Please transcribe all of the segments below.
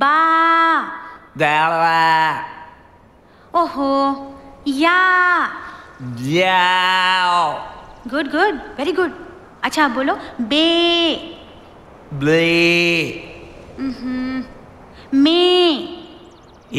बा. ओहो या. गुड गुड वेरी गुड अच्छा बोलो बे Bli. में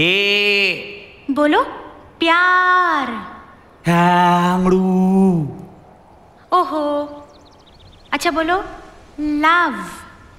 E. बोलो प्यार Hanglu. ओहो अच्छा बोलो लव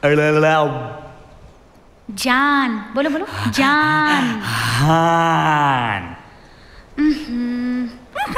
Lalau. जान बोलो बोलो जान Han.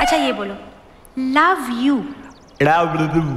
अच्छा ये बोलो लव यू Laulu.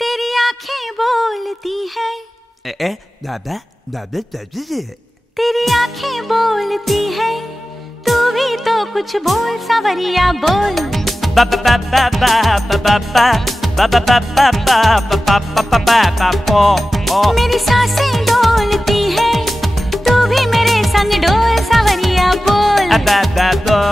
तेरी आँखें बोलती है Eh eh. Dada. Dada. Dada. तेरी आँखें बोलती है तू भी तो कुछ बोल सावरिया बोल Ba ba ba ba ba ba मेरी साँसें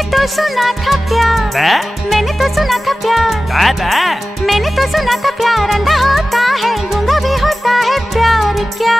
मैंने तो सुना था प्यार बे? मैंने तो सुना था प्यार बे बे? मैंने तो सुना था प्यार अंधा होता है गूँगा भी होता है प्यार क्या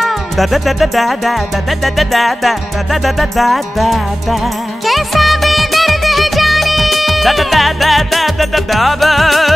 कैसा बेदर्द है जाने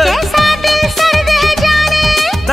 कैसा दिल सर्द है जाने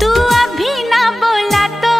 तू अभी ना बोला तो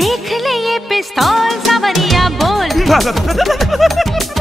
देख ले ये पिस्तौल सावरिया बोल।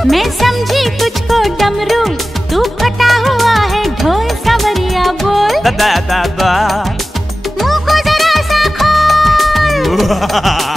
मैं समझी तुझको डमरू तू फटा हुआ है ढोल सावरिया बोल. मुँह को जरा सा खोल।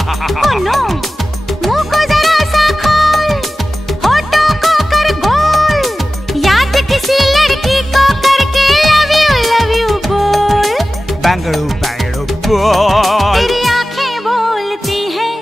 Bangalore, Bangalore, boy. तेरी आँखें बोलती हैं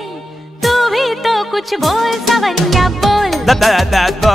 तू भी तो कुछ बोल सवरिया बोल दा दा दा दा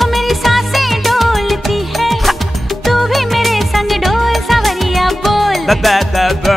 हो मेरी साँसें डोलती है तू भी मेरे संग डोल सवरिया बोल दा दा दा, da.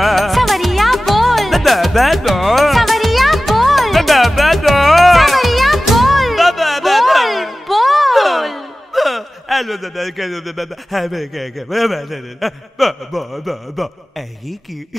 É Henrique.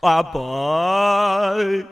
Papai.